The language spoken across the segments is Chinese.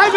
타이즈!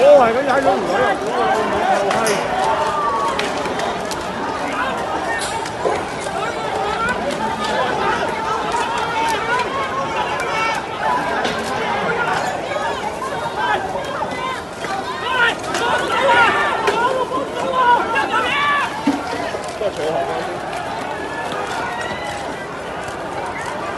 오, 이건 야, 이거 뭐야? 오, 하이.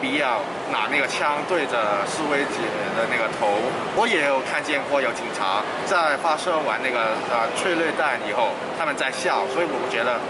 必要拿那个枪对着示威者的那个头，我也有看见过有警察在发射完那个呃催泪弹以后，他们在笑，所以我觉得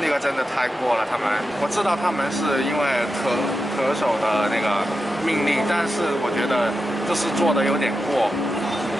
那个真的太过了。他们我知道他们是因为可可手的那个命令，但是我觉得这是做的有点过，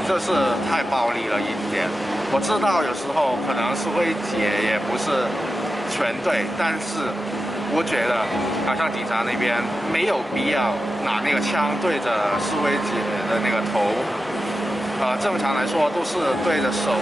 这是太暴力了一点。我知道有时候可能是威姐也不是全对，但是。我觉得，好像警察那边没有必要拿那个枪对着示威者的那个头，呃，正常来说都是对着手、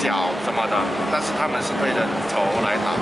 脚什么的，但是他们是对着头来打，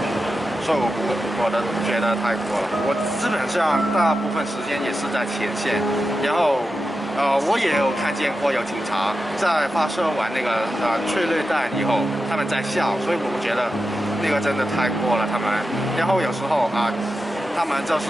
所以我不，我的觉得太过了。我基本上大部分时间也是在前线，然后，呃，我也有看见过有警察在发射完那个呃催泪弹以后，他们在笑，所以我觉得。那个真的太过了，他们，然后有时候啊，他们就是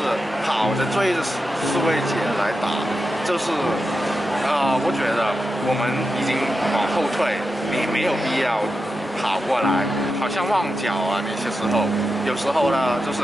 跑着追着四位姐来打，就是，呃，我觉得我们已经往后退，你没有必要跑过来，好像旺角啊那些时候，有时候呢就是，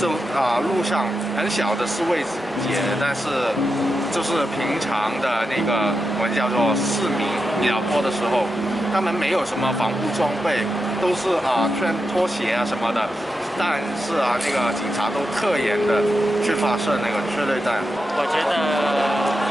就啊路上很小的四位姐，但是就是平常的那个我们叫做市民要播的时候。他们没有什么防护装备，都是啊穿拖鞋啊什么的，但是啊那个警察都特严的去发射那个催泪弹。我觉得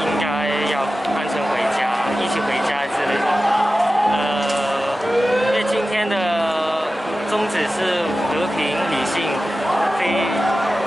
应该要安全回家，一起回家之类的。呃，因为今天的宗旨是和平、理性、非。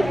咁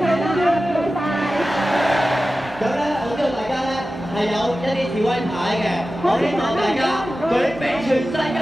咧，我知道大家咧係有一啲示威牌嘅，我希望大家舉俾全世界，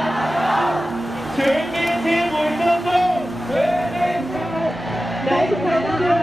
全面支援中中，全面支援中中。咁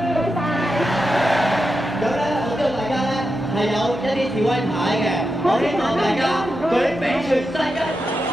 咧，我知道大家咧係有一啲示威牌嘅，我希望大家舉俾全世界。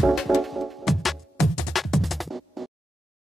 Música